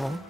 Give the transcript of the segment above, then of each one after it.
風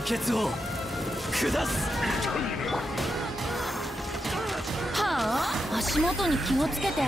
判決を下す。はあ？足元に気をつけて。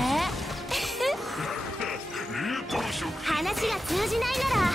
話が通じないなら。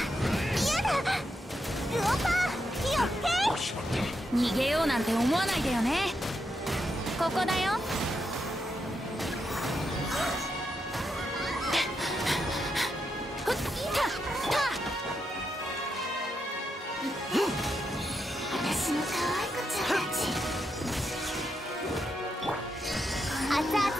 嫌だ。ルオパーよっけ逃げようなんて思わないでよね。ここだよ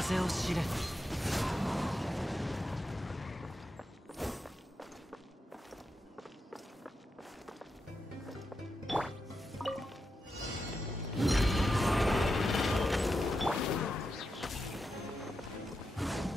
風を知れ。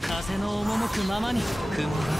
風の赴くままに雲が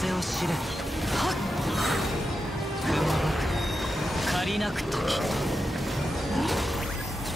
風を知れ。はっ。くまく借りなく時。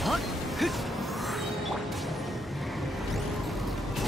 はっ。ふっ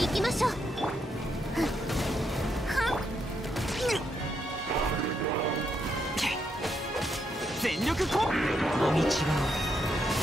行きましょう。全力こお道は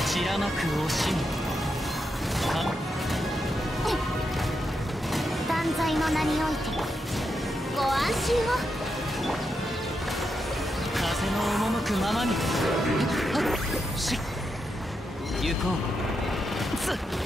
散らなく惜しみ断罪の名において。習を風の赴くままに。し行こう。つっ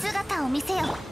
姿を見せよ。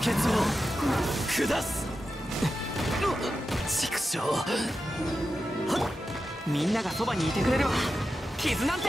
決を下す。畜生。みんながそばにいてくれれば傷なんて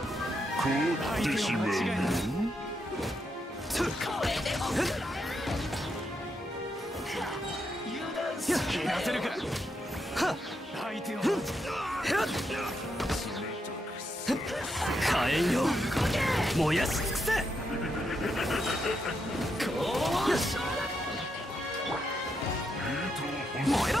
燃えろ。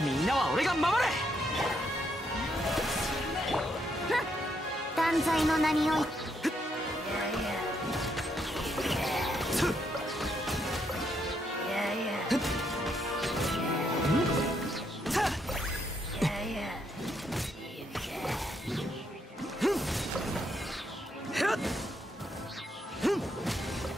みんなは俺が守れ断罪の名においせ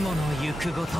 雲の行くごと。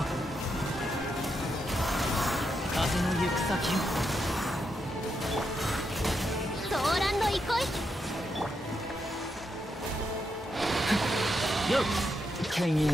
風の行く先を。い。よっ。よ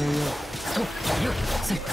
とよっ。せ風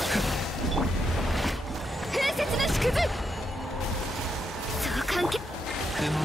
雪の縮図。そう関係雲が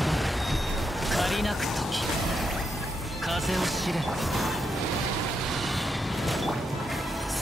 借りなく時風を知れ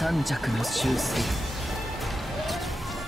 三尺の修正。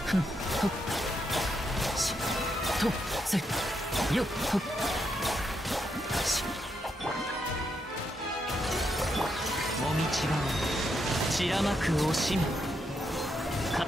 ふんほっ。しとせよっほっ。し。もみちばを散らまく惜しみか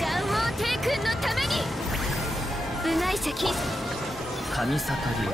願王帝君のために。部外者禁神里流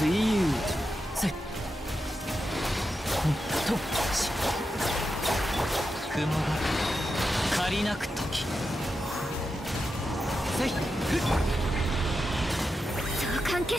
水遊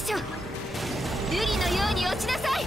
しょ瑠璃のように落ちなさい。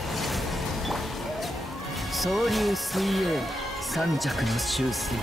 総流水泳三尺の修正。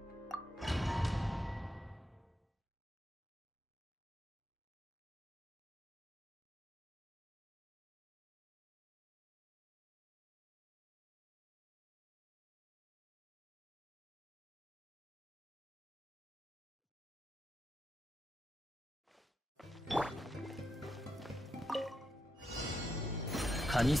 神里流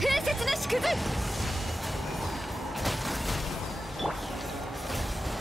風雪の縮図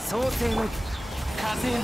創世の風よ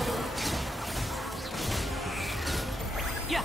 やっ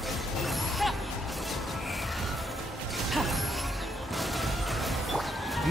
はっはっ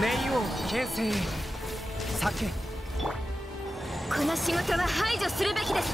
冥王牽制酒この仕事は排除するべきです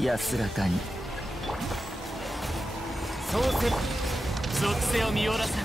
安らかに創世属性を見おらせん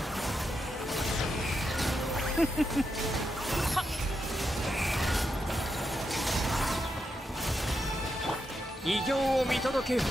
異形を見届けよ。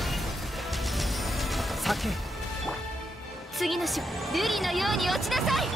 酒次の種瑠璃のように落ちなさい。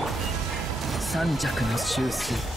三尺の修正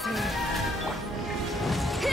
風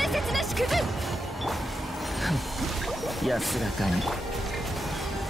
雪の祝福安らかに。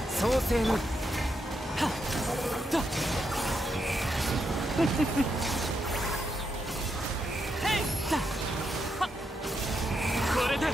創世のはっと。へいさはこれで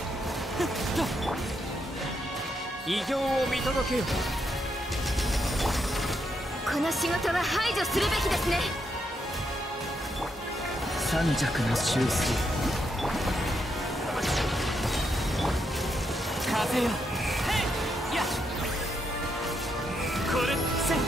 異形を見届けよこの仕事は排除するべきですね三尺の修正。風よ。へい。や。これせん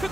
ふっ。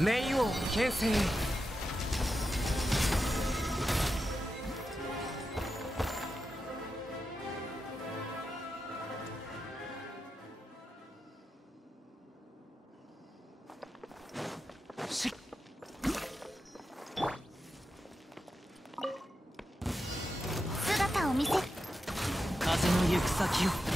冥王牽制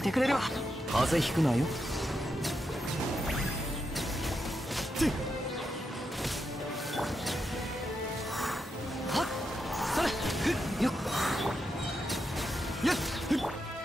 いてくれるわ。風邪ひくなよ。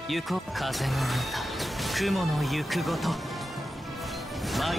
行こう。風の歌雲の行くごと。舞。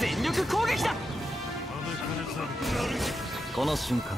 全力攻撃だ。この瞬間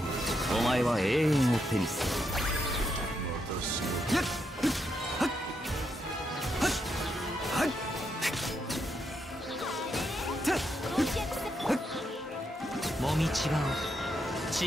お前は永遠を手にする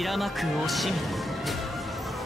らまく惜しみ。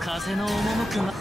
風の赴くま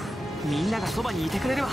みんながそばにいてくれるわ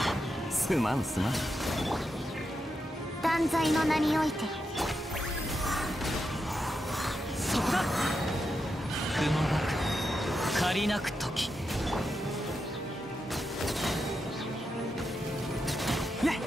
すまんすまん。断罪の名において。そこだ。雲がく借りなく時。ね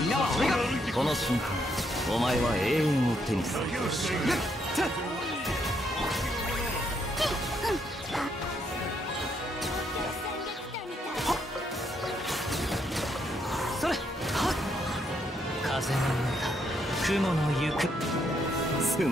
みんなは俺が。この瞬間お前は永遠を手にする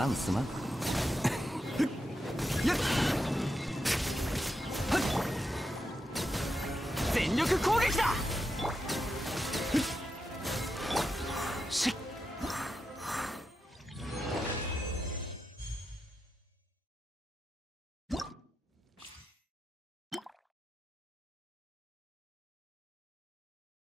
まんすまん全力攻撃だ！しっ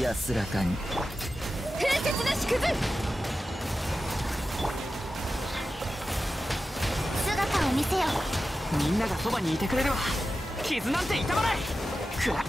安らかに。風雪の縮図姿を見せよ。みんながそばにいてくれるわ傷なんて痛まない。くら。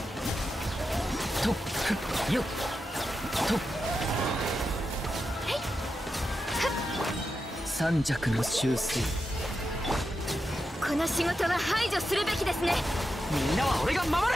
とふよ。と三弱の修正。この仕事は排除するべきですね。みんなは俺が守る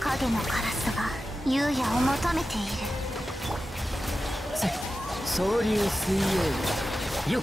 影のカラスが優也を求めている。せ総流水泳。よっ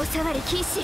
お触り禁止。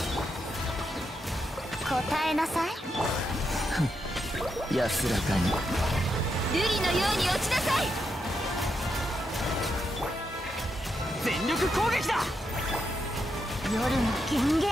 答えなさい。安らかに。瑠璃のように落ちなさい全力攻撃だ。夜の権限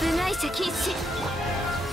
部外者禁止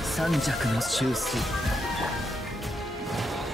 三弱の修正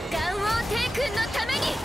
岩王帝君のために。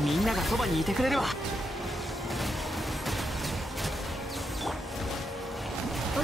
みんながそばにいてくれるわ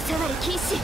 お触り禁止。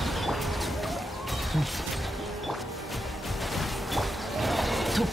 と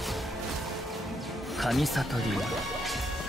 神里流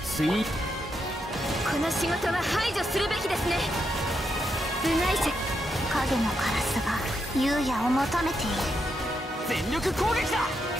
水この仕事は排除するべきですね。部外者影のカラスが優也を求めている。全力攻撃だ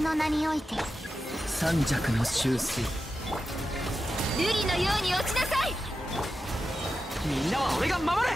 の名において。三弱の修正瑠璃のように落ちなさい。みんなは俺が守る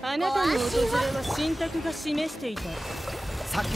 あなたの訪れは神託が示していた。酒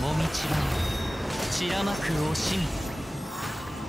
もみちば散らまく惜しみ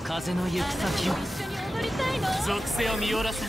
風の行く先を。属性を見下ろさ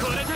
これ。で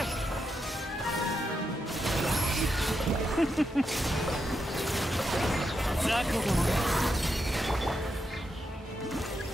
雑魚ども。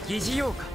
疑似妖か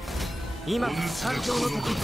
今が参上の時。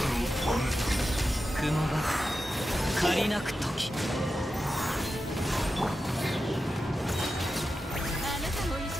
雲が借りなく時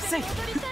なたも一緒に踊りた。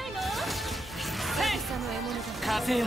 い風よ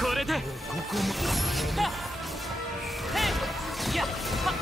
これで。ここも。はっへい。やはっ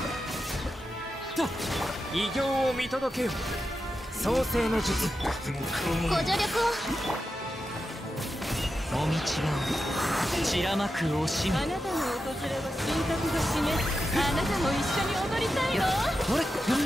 と偉業を見届けよ。創世の術。ご助力を。もみちば散らまく惜しみ。あなたの訪れは神託が示す。あなたも一緒に踊りたいの。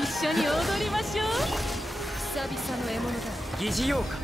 一緒に踊りましょう。久々の獲物だ。疑似妖か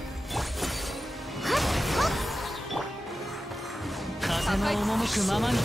風の赴くままに。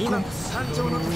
今が参上の時。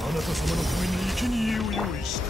あなた様のために生贄を用意した。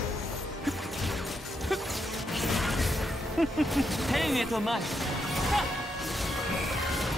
天へと前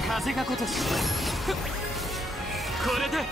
風が今年。これで。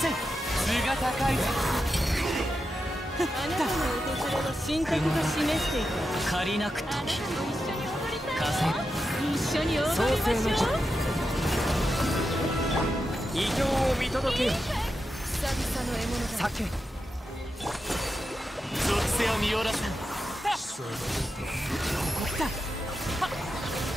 せ図が高いぞあなたの訪れは神託が示していた。借りなくあなたも時一緒に踊りたい風一緒に踊りましょう。偉業を見届けよ久々の獲物だ酒属性を見下ろさんここだ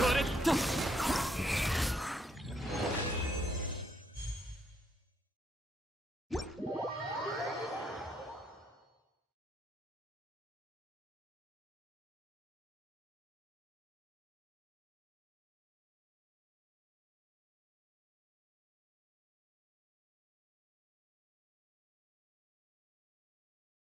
これと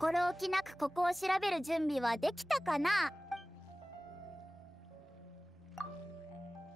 心置きなくここを調べる準備はできたかな？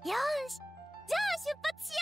よしじゃあ出発しよ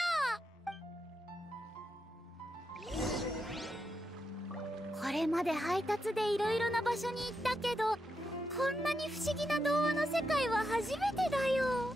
う。これまで配達でいろいろな場所に行ったけどこんなに不思議な童話の世界は初めてだよ。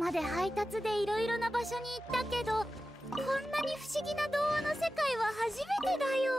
まで配達でいろいろな場所に行ったけどこんなに不思議な童話の世界は初めてだよ。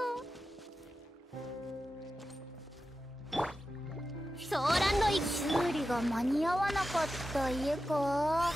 ソーランド行き修理が間に合わなかった家か。は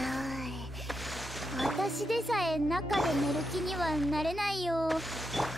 ーい。私でさえ中で寝る気にはなれないよ。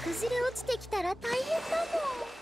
崩れ落ちてきたら大変だもん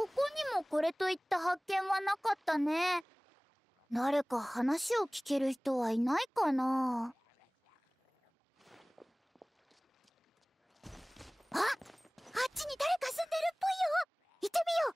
ここにもこれといった発見はなかったね。誰か話を聞ける人はいないかな？あ？あっちに誰か住んでるっぽいよ。行ってみよ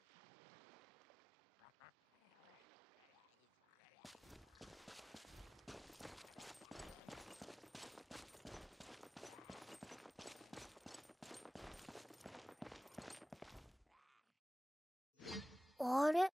う。あれ？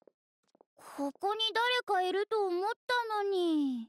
ここに誰かいると思ったのに。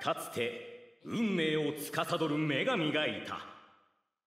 かつて運命を司る女神がいた。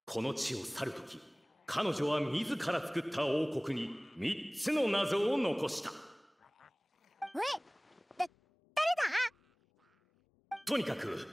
この地を去る時彼女は自ら作った王国に3つの謎を残した。えだ誰だ？とにかく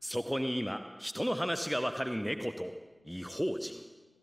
そこに今人の話がわかる猫と異邦人。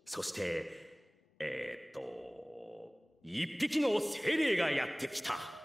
そしてえー、っと一匹の精霊がやってきた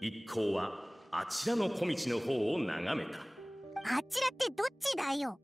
一行はあちらの小道の方を眺めた。あちらってどっちだよ？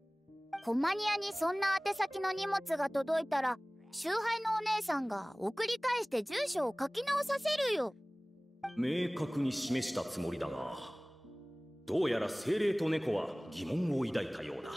コマニアにそんな宛先の荷物が届いたら集配のお姉さんが送り返して住所を書き直させるよ。明確に示したつもりだがどうやら精霊と猫は疑問を抱いたようだ。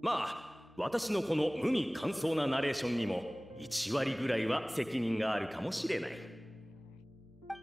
まあ私のこの無味乾燥なナレーションにも1割ぐらいは責任があるかもしれない。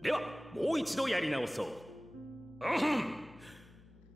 ではもう一度やり直そう。うん。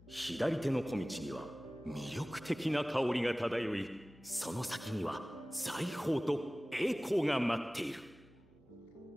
左手の小道には魅力的な香りが漂いその先には財宝と栄光が待っている。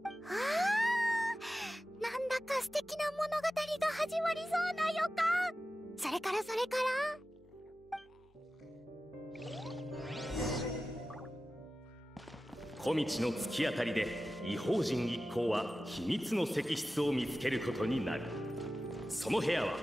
あーなんだか素敵な物語が始まりそうな予感。それからそれから。小道の突き当たりで異邦人一行は秘密の石室を見つけることになる。その部屋は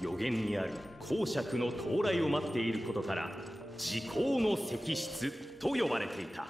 予言にある公爵の到来を待っていることから時効の石室と呼ばれていた。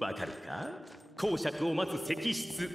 わかるか？公爵を待つ石室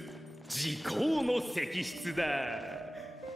時効の石室だ。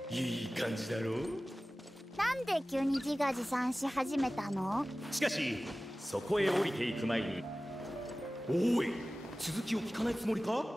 いい感じだろ？うなんで急に自画自賛し始めたの？しかしそこへ降りていく前に。おい続きを聞かないつもりか？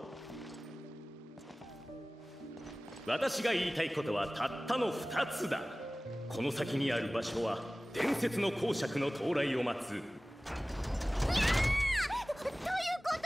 私が言いたいことはたったの2つだ。この先にある場所は伝説の公爵の到来を待つ。どういうこ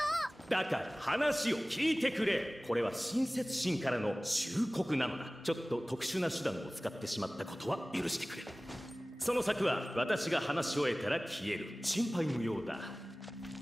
とだから話を聞いてくれ。これは親切心からの忠告なのだ。ちょっと特殊な手段を使ってしまったことは許してくれ。その策は私が話し終えたら消える。心配無用だ。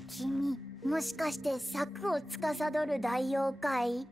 君もしかして策を司る大妖怪？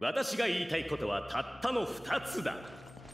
私が言いたいことはたったの2つだ。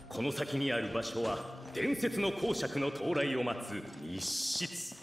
この先にある場所は伝説の公爵の到来を待つ密室。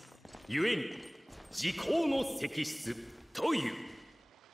故に時効の石室という。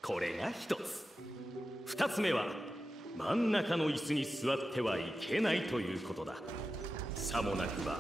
これが一つ。二つ目は真ん中の椅子に座ってはいけないということだ。さもなくば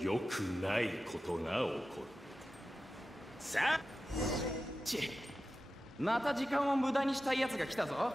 良くないことが起こる。さあちまた時間を無駄にしたいやつが来たぞ。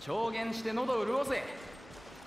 証言して喉潤せ。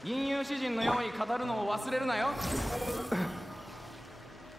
吟遊詩人のように語るのを忘れるなよ。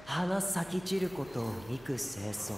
花咲き散ることを幾清掃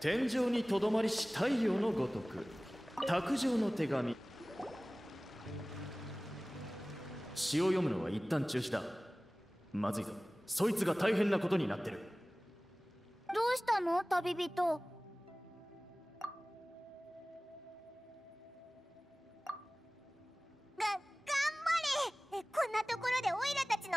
天井にとどまりし太陽のごとく卓上の手紙。詩を読むのは一旦中止だ。まずいぞ。そいつが大変なことになってる。どうしたの？旅人。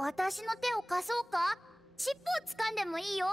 私の手を貸そうか？尻尾を掴んでもいいよ。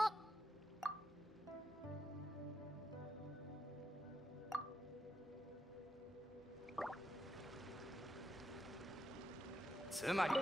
つまり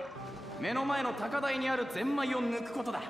目の前の高台にあるゼンマイを抜くことだ。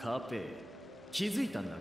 カペ気づいたんだが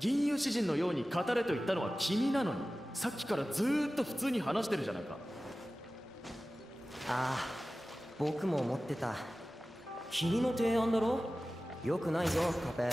銀融詩人のように語れと言ったのは君なのにさっきからずーっと普通に話してるじゃないか。ああ僕も思ってた君の提案だろ？よくないぞカペ。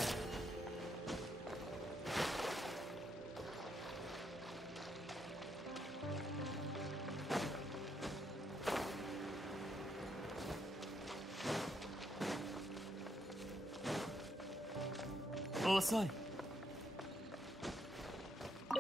遅い。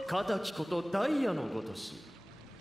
敵ことダイヤのごとし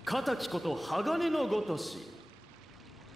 敵こと鋼のごとし。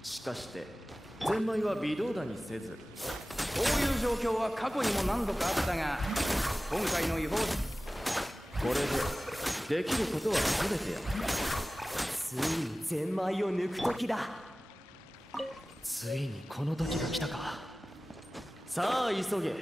しかしてゼンマイは微動だにせず。こういう状況は過去にも何度かあったが今回の違法これでできることは全てや。ついにゼンマイを抜く時だ。ついにこの時が来たか。さあ急げ。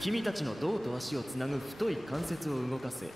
君たちの胴と足をつなぐ太い関節を動かせ。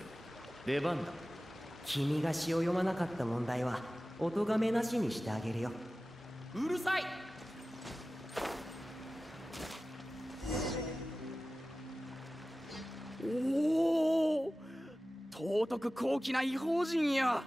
出番だ君が詩を読まなかった問題はお咎めなしにしてあげるようるさい。おお尊く高貴な違法人や。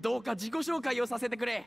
どうか自己紹介をさせてくれ。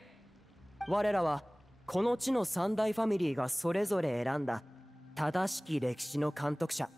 我らはこの地の三大ファミリーがそれぞれ選んだ。正しき歴史の監督者。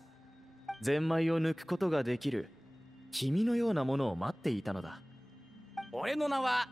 ゼンマイを抜くことができる。君のようなものを待っていたのだ。俺の名は。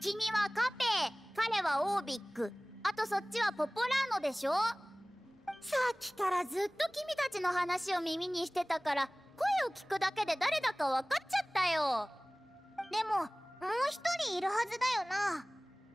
君はカペ彼はオービック。あとそっちはポポラーノでしょ？さっきからずっと君たちの話を耳にしてたから声を聞くだけで誰だか分かっちゃったよ。でももう一人いるはずだよな。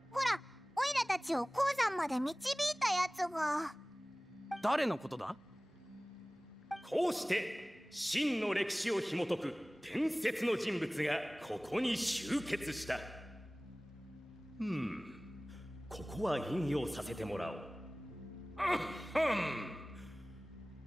ほらオイラたちを鉱山まで導いたやつが。誰のことだ？こうして真の歴史を紐解く伝説の人物がここに集結した。うんここは引用させてもらおう。あっはん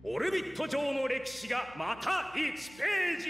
オルビット上の歴史がまた1ページ。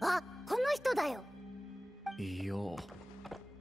あこの人だよ。いや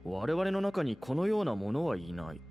我々の中にこのようなものはいない。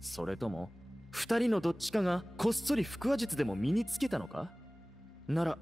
それとも二人のどっちかがこっそり腹話術でも身につけたのか？なら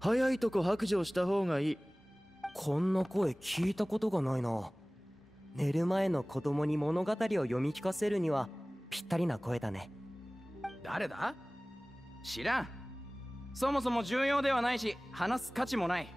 早いとこ白状した方がいい。こんな声聞いたことがないな寝る前の子供に物語を読み聞かせるにはぴったりな声だね。誰だ？知らん。そもそも重要ではないし話す価値もない。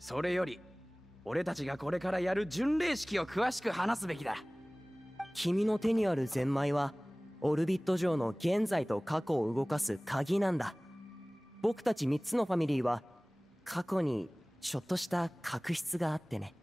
それより俺たちがこれからやる巡礼式を詳しく話すべきだ。君の手にあるゼンマイはオルビット上の現在と過去を動かす鍵なんだ。僕たち3つのファミリーは過去にちょっとした確執があってね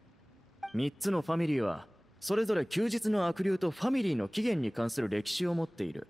3つのファミリーはそれぞれ休日の悪霊とファミリーの起源に関する歴史を持っている。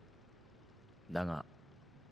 だが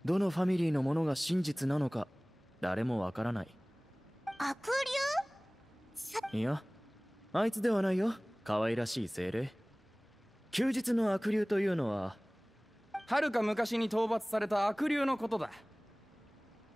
どのファミリーのものが真実なのか誰もわからない。悪いやあいつではないよ。可愛らしい精霊。休日の悪霊というのははるか昔に討伐された悪霊のことだ。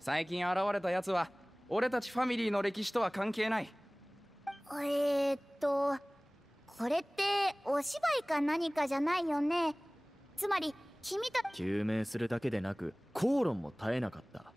最近現れた奴は俺たちファミリーの歴史とは関係ない。竜えー、っとこれってお芝居か何かじゃないよね。つまり君た究明するだけでなく口論も絶えなかった。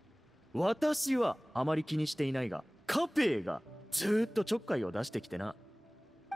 私はあまり気にしていないがカペーがずーっとちょっかいを出してきてな。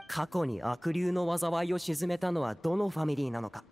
過去に悪霊の災いを鎮めたのはどのファミリーなのか。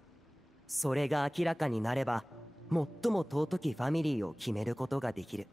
それが明らかになれば最も尊きファミリーを決めることができる。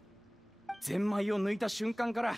ゼンマイを抜いた瞬間から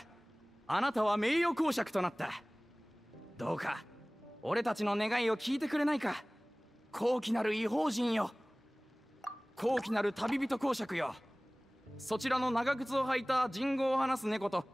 あなたは名誉公爵となった。どうか俺たちの願いを聞いてくれないか。高貴なる異邦人よ。高貴なる旅人公爵よ。そちらの長靴を履いた人語を話す猫と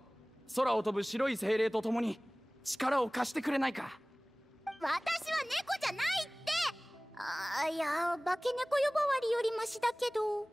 空を飛ぶ白い精霊と共に力を貸してくれないか。私は猫じゃないって。あーいや化け猫呼ばわりよりマシだけど。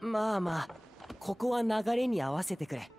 まあまあここは流れに合わせてくれ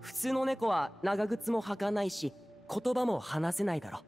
普通の猫は長靴も履かないし言葉も話せないだろ。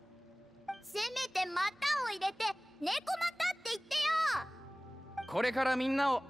せめて股を入れて猫股って言ってよ。これからみんなを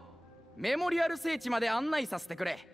メモリアル聖地まで案内させてくれ。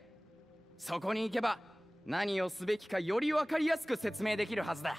そこに行けば何をすべきかより分かりやすく説明できるはずだ。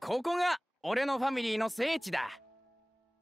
ここが俺のファミリーの聖地だ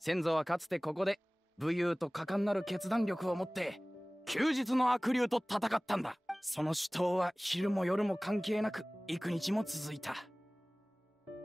先祖はかつてここで武勇と果敢なる決断力を持って休日の悪竜と戦ったんだ。その死闘は昼も夜も関係なく幾日も続いた。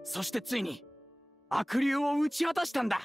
そしてついに悪竜を打ち果たしたんだ。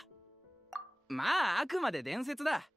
まああくまで伝説だ。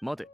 待て。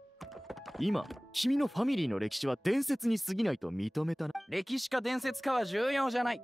今君のファミリーの歴史は伝説に過ぎないと認めたな。歴史か伝説かは重要じゃない。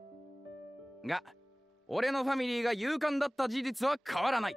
が俺のファミリーが勇敢だった事実は変わらない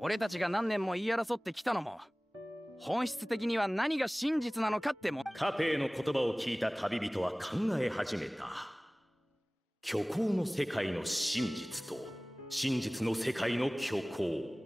俺たちが何年も言い争ってきたのも本質的には何が真実なのかってもカペイの言葉を聞いた旅人は考え始めた。虚構の世界の真実と真実の世界の虚構。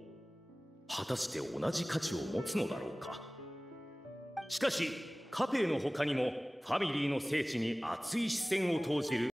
果たして同じ価値を持つのだろうか。しかしカペイの他にもファミリーの聖地に熱い視線を投じる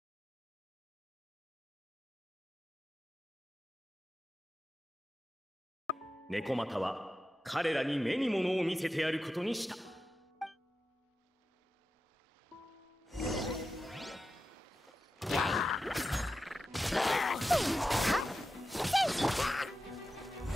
猫又は彼らに目に物を見せてやることにした。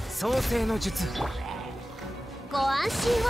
創世の術。ご安心を。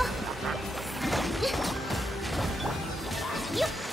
よっ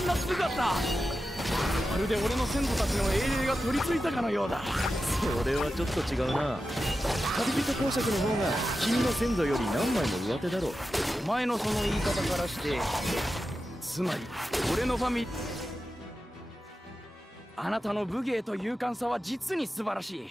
勇敢な姿。まるで俺の先祖たちの英霊が取り付いたかのようだ。それはちょっと違うな。旅人公爵の方が君の先祖より何枚も上手だろう。お前のその言い方からしてつまり俺のファミあなたの武芸と勇敢さは実に素晴らしい。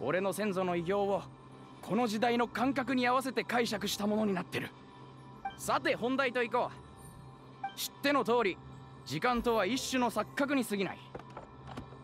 俺の先祖の偉業をこの時代の感覚に合わせて解釈したものになってる。さて本題といこう。知っての通り時間とは一種の錯覚に過ぎない。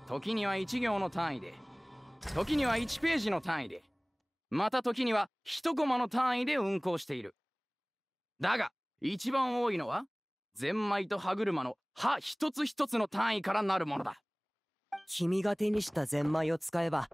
時には1行の単位で。時には1ページの単位で。また時には1コマの単位で運行している。だが一番多いのはゼンマイと歯車の歯一つ一つの単位からなるものだ。君が手にしたゼンマイを使えば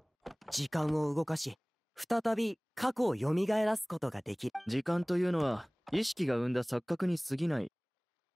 時間を動かし再び過去を蘇らすことができる。時間というのは意識が生んだ錯覚に過ぎない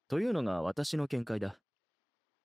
というのが私の見解だ。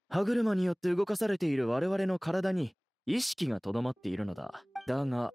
歯車によって動かされている我々の体に意識がとどまっているのだ。だが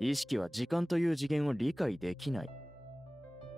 意識は時間という次元を理解できない。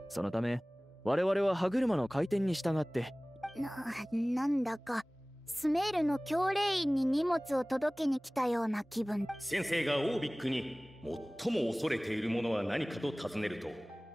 そのため我々は歯車の回転に従ってななんだかスメールの教令員に荷物を届けに来たような気分。先生がオービックに最も恐れているものは何かと尋ねると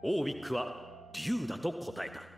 オービックは竜だと答えた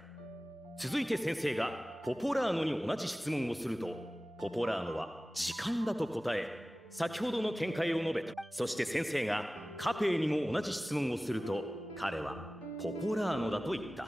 続いて先生がポポラーノに同じ質問をするとポポラーノは時間だと答え先ほどの見解を述べた。そして先生がカペイにも同じ質問をすると彼はポポラーノだと言った。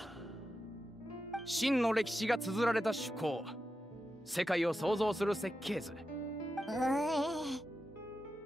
真の歴史が綴られた趣向。世界を創造する設計図。うえ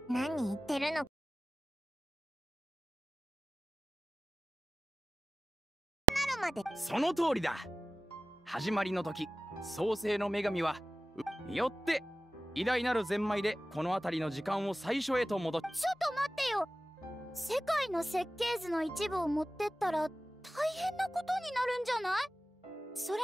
何言ってるの？その通りだ始まりの時創世の女神はうよって偉大なるゼンマイでこの辺りの時間を最初へと戻っちょっと待ってよ。世界の設計図の一部を持ってったら大変なことになるんじゃない？それに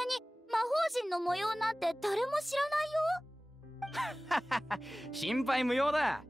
魔法陣の模様なんて誰も知らないよ。心配無用だ。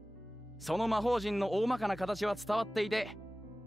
その魔法陣の大まかな形は伝わっていて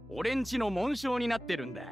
俺んちの紋章になってるんだ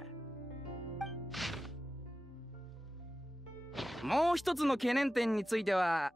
もう一つの懸念点については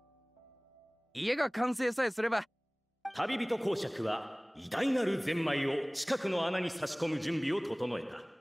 家が完成さえすれば旅人公爵は偉大なるゼンマイを近くの穴に差し込む準備を整えた。